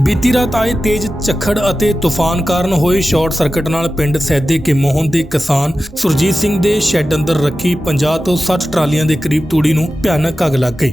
ਬੀਤੀ ਰਾਤ ਆਏ ਤੇਜ਼ ਝੱਖੜ ਅਤੇ ਤੂਫਾਨ ਕਾਰਨ ਹੋਏ ਸ਼ਾਰਟ ਸਰਕਟ ਨਾਲ ਪਿੰਡ ਸੈਦੇ ਕੇ ਮੋਹਨ ਦੇ ਕਿਸਾਨ ਸੁਰਜੀਤ ਸਿੰਘ ਦੇ ਸ਼ੈੱਡ ਅੰਦਰ ਰੱਖੀ 50 ਤੋਂ 60 ਟਰਾਲੀਆਂ ਦੇ ਕਰੀਬ ਤੂੜੀ ਨੂੰ ਭਿਆਨਕ ਅੱਗ ਲੱਗ ਗਈ।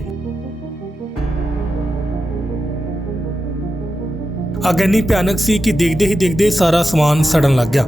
ਅੱਗ ਇੰਨੀ ਭਿਆਨਕ ਸੀ ਕਿ ਦੇਖਦੇ ਹੀ ਦੇਖਦੇ ਸਾਰਾ ਸਮਾਨ ਸੜਨ ਲੱਗ ਗਿਆ।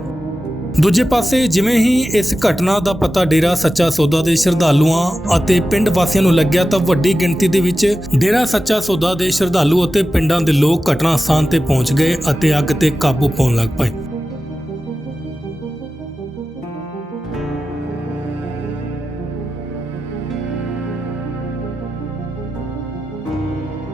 ਦੂਜੇ ਪਾਸੇ ਜਿਵੇਂ ਹੀ ਇਸ ਘਟਨਾ ਦਾ ਪਤਾ ਡੇਰਾ ਸੱਚਾ ਸੌਦਾ ਦੇ ਸ਼ਰਧਾਲੂਆਂ ਅਤੇ ਪਿੰਡ ਵਾਸੀਆਂ ਨੂੰ ਲੱਗਿਆ ਤਾਂ ਵੱਡੀ ਗਿਣਤੀ ਦੇ ਵਿੱਚ ਡੇਰਾ ਸੱਚਾ ਸੌਦਾ ਦੇ ਸ਼ਰਧਾਲੂ ਅਤੇ ਪਿੰਡਾਂ ਦੇ ਲੋਕ ਘਟਨਾ ਸਥਾਨ ਤੇ ਪਹੁੰਚ ਗਏ ਅਤੇ ਅੱਗ ਤੇ ਕਾਬੂ ਪਾਉਣ ਲੱਗ ਪਏ।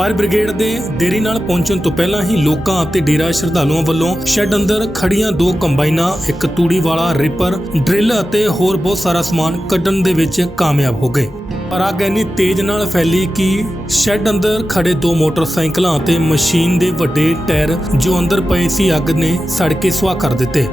ਫਾਇਰ ਬ੍ਰਿਗੇਡ ਦੇ ਦੇਰੀ ਨਾਲ ਪਹੁੰਚਣ ਤੋਂ ਪਹਿਲਾਂ ਹੀ ਲੋਕਾਂ ਅਤੇ ਡੇਰਾ ਸ਼ਰਧਾਲੂਆਂ ਵੱਲੋਂ ਸ਼ੈੱਡ ਅੰਦਰ ਖੜੀਆਂ ਦੋ ਕੰਬਾਈਨਾਂ, ਇੱਕ ਤੂੜੀ ਵਾਲਾ ਰਿਪਰ ਡਰਿਲ ਅਤੇ ਹੋਰ ਬਹੁਤ ਸਾਰਾ ਸਮਾਨ ਕੱਢਣ ਦੇ ਵਿੱਚ ਕਾਮਯਾਬ ਹੋ ਗਏ। ਪਰ ਅੱਗ ਇੰਨੀ ਤੇਜ਼ ਨਾਲ ਫੈਲੀ ਕਿ ਸ਼ੈੱਡ ਅੰਦਰ ਖੜੇ ਦੋ ਮੋਟਰਸਾਈਕਲਾਂ ਅਤੇ ਮਸ਼ੀਨ ਦੇ ਵੱਡੇ ਟਾਇਰ ਜੋ ਅੰਦਰ ਪਏ ਸੀ ਅੱਗ ਨੇ ਸੜ ਕੇ ਸੁਆਹ ਕਰ ਦਿੱਤੇ।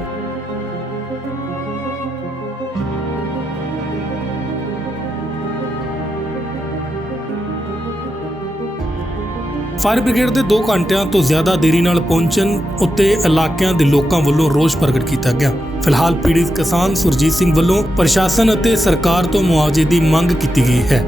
ਫਾਇਰ ਬ੍ਰਿਗੇਡ ਦੇ 2 ਘੰਟਿਆਂ ਤੋਂ ਜ਼ਿਆਦਾ ਦੇਰੀ ਨਾਲ ਪਹੁੰਚਣ ਉੱਤੇ ਇਲਾਕਿਆਂ ਦੇ ਲੋਕਾਂ ਵੱਲੋਂ ਰੋਸ ਪ੍ਰਗਟ ਕੀਤਾ ਗਿਆ। ਫਿਲਹਾਲ ਪੀੜਿਤ ਕਿਸਾਨ ਸੁਰਜੀਤ ਸਿੰਘ ਵੱਲੋਂ ਪ੍ਰਸ਼ਾਸਨ ਅਤੇ ਸਰਕਾਰ ਤੋਂ ਮੁਆਵਜ਼ੇ ਦੀ ਮੰਗ ਕੀਤੀ ਗਈ ਹੈ।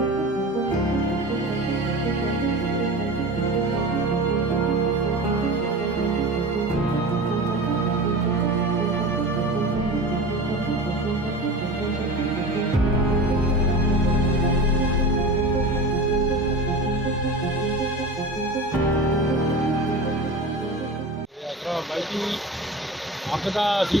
ਅੱਗ ਦਾ ਅਸੀਂ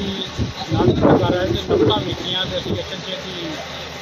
ਨਾਟਕ ਕਰ ਰਹੇ ਸੀ ਨਕਲਾਂ ਵੇਖੀਆਂ ਤੇ ਅਸੀਂ ਇੱਥੇ ਛੇਤੀ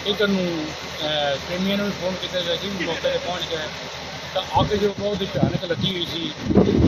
ਇੱਧਰ ਨੂੰ ਅਹ, ਪ੍ਰੇਮੀਆਂ ਨੂੰ ਵੀ ਫੋਨ ਕੀਤਾ ਤੇ ਅਸੀਂ ਵੀ ਮੌਕੇ ਤੇ ਪਹੁੰਚ ਗਏ। ਤਾਂ ਅੱਗ ਜੋ ਬਹੁਤ ਹੀ ਭਿਆਨਕ ਲੱਗੀ ਹੋਈ ਸੀ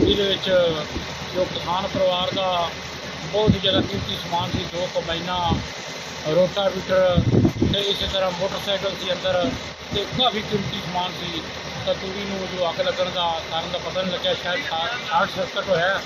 ਇਹਦੇ ਵਿੱਚ ਜੋ ਕਿਸਾਨ ਪਰਿਵਾਰ ਦਾ ਬਹੁਤ ਹੀ ਜ਼ਿਆਦਾ ਕੀਮਤੀ ਸਮਾਨ ਸੀ ਦੋ ਕੰਬਾਈਨਾਂ ਰੋਟਾਵੀਟਰ ਤੇ ਇਸੇ ਤਰ੍ਹਾਂ ਮੋਟਰਸਾਈਕਲ ਸੀ ਅੰਦਰ ਤੇ ਕਾਫੀ ਕੀਮਤੀ ਸਮਾਨ ਸੀ। ਤਾਂ ਤੂੜੀ ਨੂੰ ਜੋ ਅੱਗ ਲੱਗਣ ਦਾ ਕਾਰਨ ਦਾ ਪਤਾ ਨਹੀਂ ਲੱਗਿਆ ਸ਼ਾਇਦ ਸ਼ਾਰਟ ਸਰਕਟ ਹੋਇਆ।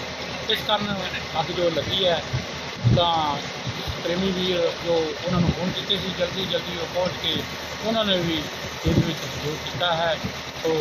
ਇਸ ਕਾਰਨ ਅੱਗ ਜੋ ਲੱਗੀ ਹੈ, ਤਾਂ ਪ੍ਰੇਮੀ ਵੀਰ ਜੋ ਉਹਨਾਂ ਨੂੰ ਫੋਨ ਕੀਤੇ ਸੀ, ਜਲਦੀ ਜਲਦੀ ਉਹ ਪਹੁੰਚ ਕੇ ਉਹਨਾਂ ਨੇ ਵੀ ਇਹਦੇ ਵਿੱਚ ਸਹਿਯੋਗ ਕੀਤਾ ਹੈ। ਸੋ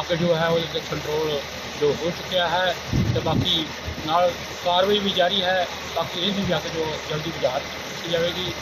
ਅੱਗ ਜੋ ਹੈ, ਉਹਦੇ ਤੇ ਕੰਟਰੋਲ ਜੋ ਹੋ ਚੁੱਕਿਆ ਹੈ ਤੇ ਬਾਕੀ ਨਾਲ ਕਾਰਵਾਈ ਵੀ ਜਾਰੀ ਹੈ, ਬਾਕੀ ਇਹਦੀ ਵੀ ਅੱਗ ਜੋ ਜਲਦੀ ਬੁਝਾ ਦਿੱਤੀ ਜਾਵੇਗੀ।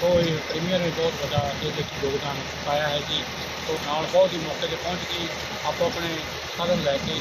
ਸੋ ਇਹ ਪ੍ਰੇਮੀਆਂ ਨੇ ਬਹੁਤ ਵੱਡਾ ਇਹਦੇ ਵਿੱਚ ਯੋਗਦਾਨ ਪਾਇਆ ਹੈ ਜੀ। ਸੋ ਨਾਲ ਬਹੁਤ ਹੀ ਮੌਕੇ ਤੇ ਪਹੁੰਚ ਕੇ ਆਪੋ ਆਪਣੇ ਸਾਧਨ ਲੈ ਕੇ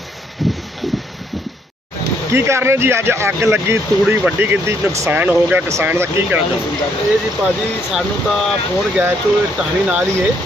ਕੀ ਕਾਰਨ ਹੈ ਜੀ? ਅੱਜ ਅੱਗ ਲੱਗੀ, ਤੂੜੀ ਵੱਡੀ ਗਿਣਤੀ 'ਚ ਨੁਕਸਾਨ ਹੋ ਗਿਆ, ਕਿਸਾਨ ਦਾ ਕੀ ਕਹਿਣਾ ਚਾਹੁੰਦੇ ਇਹ ਜੀ ਭਾਜੀ, ਸਾਨੂੰ ਤਾਂ ਫੋਨ ਗਿਆ ਤੋਂ ਟਾਹਣੀ ਨਾਲ ਹੀ ਹੈ।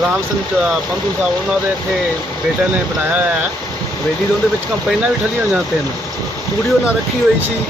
ਰਾਮ ਸਿੰਘ ਚ- ਪੰਧੂ ਸਾਹਿਬ, ਉਹਨਾਂ ਦੇ ਇੱਥੇ ਬੇਟੇ ਨੇ ਬਣਾਇਆ ਹੋਇਆ ਹੈ। ਹਵੇਲੀ ਦੇ ਉਹਦੇ ਵਿੱਚ ਕੰਪਾਈਨਾਂ ਵੀ ਠੱਲੀਆਂ ਹੋਈਆਂ ਤਿੰਨ। ਤੂੜੀ ਉਹਨਾਂ ਰੱਖੀ ਹੋਈ ਸੀ।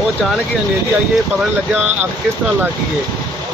ਉਹ ਅਚਾਨਕ ਹੀ ਹਨੇਰੀ ਆਈ ਹੈ, ਪਤਾ ਨਹੀਂ ਲੱਗਿਆ ਅੱਗ ਕਿਸ ਤਰ੍ਹਾਂ ਲੱਗ ਗਈ ਹੈ।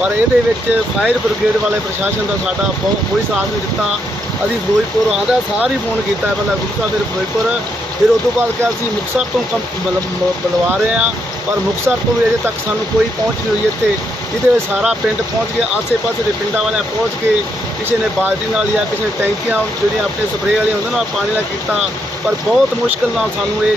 ਪਰ ਇਹਦੇ ਵਿੱਚ ਫਾਇਰ ਬ੍ਰਿਗੇਡ ਵਾਲੇ ਪ੍ਰਸ਼ਾਸਨ ਦਾ ਸਾਡਾ ਬਹੁਤ ਕੋਈ ਸਾਥ ਨਹੀਂ ਦਿੱਤਾ। ਅਸੀਂ ਫਿਰੋਜ਼ਪੁਰ ਆਉਂਦਾ ਆਂਦਾ ਹੀ ਫੋਨ ਕੀਤਾ ਹੈ ਪਹਿਲਾਂ ਗੁਰੂ ਸਾਹਿਬ, ਫਿਰ ਫਿਰੋਜ਼ਪੁਰ। ਫਿਰ ਉਸ ਤੋਂ ਬਾਅਦ ਕਿਹਾ ਅਸੀਂ ਮੁਕਤਸਰ ਤੋਂ ਕੰਮ- ਮਤਲਬ ਬੁਲਵਾ ਰਹੇ ਹਾਂ, ਪਰ ਮੁਕਤਸਰ ਤੋਂ ਵੀ ਅਜੇ ਤੱਕ ਸਾਨੂੰ ਕੋਈ ਪਹੁੰਚ ਨਹੀਂ ਹੋਈ ਇੱਥੇ। ਇਹਦੇ ਵਿੱਚ ਸਾਰਾ ਪਿੰਡ ਪਹੁੰਚ ਗਿਆ, ਆਸੇ-ਪਾਸੇ ਦੇ ਪਿੰਡਾਂ ਵਾਲਿਆਂ ਪਹੁੰਚ ਕੇ ਕਿਸੇ ਨੇ ਬਾਲਟੀ ਨਾਲ ਜਾਂ ਕਿਸੇ ਨੇ ਟੈਂਕੀਆਂ ਜਿਹੜੀਆਂ ਆਪਣੇ ਸਪਰੇਅ ਵਾਲੀਆਂ ਹੁੰਦੀਆਂ ਨਾਲ ਪਾਣੀ ਨਾਲ ਕੀਤਾ। ਪਰ ਬਹੁਤ ਮੁਸ਼ਕਲ ਨਾਲ ਸਾਨੂੰ ਇਹ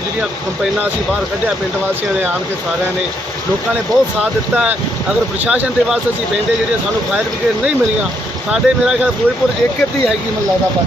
ਜਿਹੜੀਆਂ ਕੰਪਾਈਨਾਂ ਅਸੀਂ ਬਾਹਰ ਕੱਢਿਆ, ਪਿੰਡ ਵਾਸੀਆਂ ਨੇ, ਆਣ ਕੇ ਸਾਰਿਆਂ ਨੇ, ਲੋਕਾਂ ਨੇ ਬਹੁਤ ਸਾਥ ਦਿੱਤਾ ਹੈ। ਅਗਰ ਪ੍ਰਸ਼ਾਸਨ ਦੇ ਵਾਸਤੇ ਅਸੀਂ ਬੈਂਦੇ ਜਿਹੜੇ ਸਾਨੂੰ ਫਾਇਰ ਬ੍ਰਿਗੇਡ ਨਹੀਂ ਮਿਲੀਆਂ ਸਾਡੇ ਮੇਰਾ ਖਿਆਲ ਫਿਰੋਜ਼ਪੁਰ ਇੱਕ ਅੱਧੀ ਹੈਗੀ ਮੈਨੂੰ ਲੱਗਦਾ ਪਰ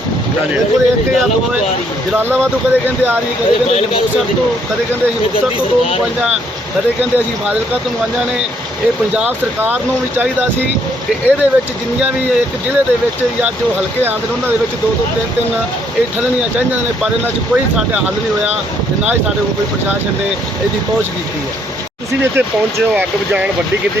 ਹਾਂਜੀ। ਫਿਰੋਜ਼ਪੁਰ ਇੱਕ ਜਾਂ ਦੋ ਹੈ ਜਲਾਲਾਬਾਦ ਤੋਂ ਕਦੇ ਕਹਿੰਦੇ ਆ ਰਹੀ ਕਦੇ ਕਹਿੰਦੇ ਮੁਕਤਸਰ ਤੋਂ ਕਦੇ ਕਹਿੰਦੇ ਅਸੀਂ ਮੁਕਤਸਰ ਤੋਂ ਦੋ ਮੰਗਵਾਈਆਂ ਕਦੇ ਕਹਿੰਦੇ ਅਸੀਂ ਫਾਜ਼ਿਲਕਾ ਤੋਂ ਮੰਗਵਾਈਆਂ ਨੇ। ਇਹ ਪੰਜਾਬ ਸਰਕਾਰ ਨੂੰ ਵੀ ਚਾਹੀਦਾ ਸੀ ਕਿ ਇਹਦੇ ਵਿੱਚ ਜਿੰਨੀਆਂ ਵੀ ਇੱਕ ਜ਼ਿਲ੍ਹੇ ਦੇ ਵਿੱਚ ਜਾਂ ਜੋ ਹਲਕੇ ਆਉਂਦੇ ਨੇ ਉਹਨਾਂ ਦੇ ਵਿੱਚ ਦੋ ਦੋ ਤਿੰਨ ਤਿੰਨ ਇਹ ਠੱਲਣੀਆਂ ਚਾਹੀਦੀਆਂ ਨੇ ਪਰ ਇਹਨਾਂ 'ਚ ਕੋਈ ਸਾਡਾ ਹੱਲ ਨਹੀਂ ਹੋਇਆ ਤੇ ਨਾ ਹੀ ਸਾਡੇ ਕੋਲ ਕੋਈ ਪ੍ਰਸ਼ਾਸਨ ਨੇ ਇਹਦੀ ਪਹੁੰਚ ਕੀਤੀ ਹੈ। ਤੁਸੀਂ ਵੀ ਇੱਥੇ ਪਹੁੰਚੇ ਹੋ ਅੱਗ ਬੁਝਾਉਣ ਵੱਡੀ ਗਿਣਤੀ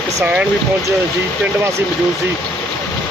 ਕਿਸਾਨ ਵੀ ਪਹੁੰਚੇ ਹੋਏ ਸੀ ਪਿੰਡ ਵਾਸੀ ਮੌਜੂਦ ਸੀ।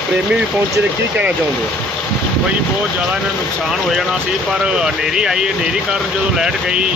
ਪ੍ਰੇਮੀ ਵੀ ਪਹੁੰਚੇ ਨੇ ਕੀ ਕਹਿਣਾ ਚਾਹੁੰਦੇ ਹੋ? ਭਾਈ ਬਹੁਤ ਜ਼ਿਆਦਾ ਇਹਨਾਂ ਨੂੰ ਨੁਕਸਾਨ ਹੋ ਜਾਣਾ ਸੀ ਪਰ ਹਨੇਰੀ ਆਈ ਹਨੇਰੀ ਕਾਰਨ ਜਦੋਂ ਲਾਈਟ ਗਈ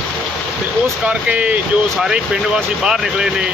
ਤੇ ਉਸ ਕਰਕੇ ਜੋ ਸਾਰੇ ਪਿੰਡ ਵਾਸੀ ਬਾਹਰ ਨਿਕਲੇ ਨੇ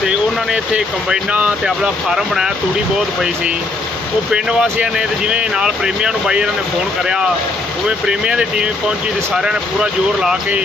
ਤੇ ਉਹਨਾਂ ਨੇ ਇੱਥੇ ਕੰਬਾਈਨਾਂ ਤੇ ਆਪਣਾ ਫਾਰਮ ਬਣਾਇਆ ਤੂੜੀ ਬਹੁਤ ਪਈ ਸੀ। ਉਹ ਪਿੰਡ ਵਾਸੀਆਂ ਨੇ ਤੇ ਜਿਵੇਂ ਨਾਲ ਪ੍ਰੇਮੀਆਂ ਨੂੰ ਬਾਈ ਇਹਨਾਂ ਨੇ ਫੋਨ ਕਰਿਆ ਉਵੇਂ ਪ੍ਰੇਮੀਆਂ ਦੀ ਟੀਮ ਪਹੁੰਚੀ ਤੇ ਸਾਰਿਆਂ ਨੇ ਪੂਰਾ ਜ਼ੋਰ ਲਾ ਕੇ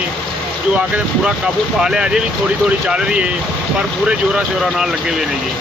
ਜੋ ਆ ਕੇ ਤੇ ਪੂਰਾ ਕਾਬੂ ਪਾ ਲਿਆ ਅਜੇ ਵੀ ਥੋੜੀ ਥੋੜੀ ਚੱਲ ਰਹੀ ਏ ਪਰ ਪੂਰੇ ਜ਼ੋਰਾਂ ਸ਼ੋਰਾਂ ਨਾਲ ਲੱਗੇ ਹੋਏ ਨੇ ਜੀ।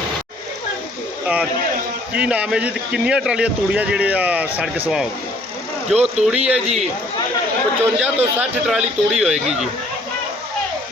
ਕੀ ਨਾਮ ਹੈ ਜੀ ਤੇ ਕਿੰਨੀਆਂ ਟਰਾਲੀਆਂ ਤੂੜੀਆਂ ਜਿਹੜੇ ਆ ਸੜਕ ਸਵਾਹ ਹੋ ਜੋ ਤੂੜੀ ਹੈ ਜੀ 55 ਤੋਂ 60 ਟਰਾਲੀ ਤੂੜੀ ਹੋਏਗੀ ਜੀ।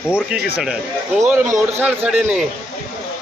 ਹੋਰ ਕੀ ਕੀ ਸੜਿਆ? ਜੀ? ਹੋਰ ਮੋਟਰਸਾਈਕਲ ਸੜੇ ਨੇ।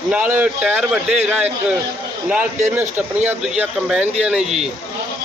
ਨਾਲ ਟਾਇਰ ਵੱਡੇ ਹੈਗਾ ਇੱਕ ਨਾਲ ਤਿੰਨ ਸਟੱਪਣੀਆਂ ਦੂਜੀਆਂ ਕੰਬਾਈਨ ਦੀਆਂ ਨੇ ਜੀ।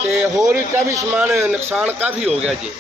ਤੇ ਹੋਰ ਵੀ ਕਾਫੀ ਸਮਾਨ ਨੁਕਸਾਨ ਕਾਫੀ ਹੋ ਗਿਆ ਜੀ।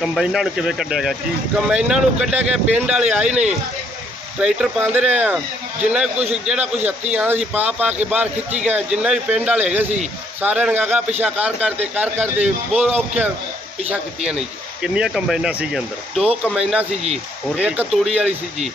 ਕੰਬਾਈਨਾਂ ਨੂੰ ਕਿਵੇਂ ਕੱਢਿਆ ਗਿਆ? ਕੀ ਕੰਬਾਈਨਾਂ ਨੂੰ ਕੱਢਿਆ ਗਿਆ ਪਿੰਡ ਵਾਲੇ ਆਏ ਨੇ। ਟਰੈਕਟਰ ਪਾਉਂਦੇ ਰਹੇ ਆ। ਜਿੰਨਾ ਵੀ ਕੁਝ ਜਿਹੜਾ ਕੁਝ ਹੱਥੀਂ ਆਉਂਦਾ ਸੀ ਪਾ ਪਾ ਕੇ ਬਾਹਰ ਖਿੱਚੀ ਗਏ ਜਿੰਨਾ ਵੀ ਪਿੰਡ ਵਾਲੇ ਹੈਗੇ ਸੀ ਸਾਰਿਆਂ ਨੇ ਗਾਗਾ ਪਿਛਾ ਕਰ ਕਰਦੇ ਕਰ ਕਰਦੇ ਬਹੁਤ ਔਖਿਆ ਪਿਛਾ ਕੀਤੀਆਂ ਨੇ ਜੀ। ਕਿੰਨੀਆਂ ਕੰਬਾਈਨਾਂ ਸੀਗੀਆਂ ਅੰਦਰ? ਦੋ ਕੰਬਾਈਨਾਂ ਸੀ ਜੀ। ਹੋਰ ਕੀ? ਇੱਕ ਤੂੜੀ ਵਾਲੀ ਸੀ ਜੀ।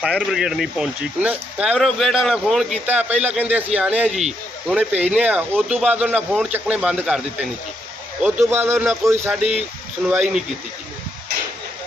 ਫਾਇਰ ਬ੍ਰਿਗੇਡ ਨਹੀਂ ਪਹੁੰਚੀ? ਫੈਬਰੋ ਗੇੜਾਂ ਨਾਲ ਫੋਨ ਕੀਤਾ। ਪਹਿਲਾਂ ਕਹਿੰਦੇ ਅਸੀਂ ਆਣੇ ਆ ਜੀ। ਹੁਣੇ ਭੇਜਨੇ ਆ। ਉਸ ਤੋਂ ਬਾਅਦ ਉਹਨਾਂ ਫੋਨ ਚੱਕਣੇ ਬੰਦ ਕਰ ਦਿੱਤੇ ਨੇ ਜੀ। ਉਸ ਤੋਂ ਬਾਅਦ ਉਹਨਾਂ ਕੋਈ ਸਾਡੀ ਸੁਣਵਾਈ ਨਹੀਂ ਕੀਤੀ ਜੀ।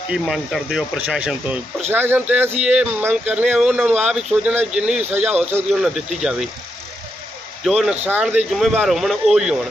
ਕੀ ਮੰਗ ਕਰਦੇ ਹੋ ਪ੍ਰਸ਼ਾਸਨ ਤੋਂ? ਪ੍ਰਸ਼ਾਸਨ ਤੇ ਅਸੀਂ ਇਹ ਮੰਗ ਕਰਨੇ ਆ ਉਹਨਾਂ ਨੂੰ ਆਪ ਹੀ ਸੋਚਣਾ ਜਿੰਨੀ ਵੀ ਸਜ਼ਾ ਹੋ ਸਕਦੀ ਉਹਨਾਂ ਦਿੱਤੀ ਜਾਵੇ। ਜੋ ਨੁਕਸਾਨ ਦੇ ਜ਼ਿੰਮੇਵਾਰ ਹੋਣ ਉਹ ਹੀ ਹੋਣ।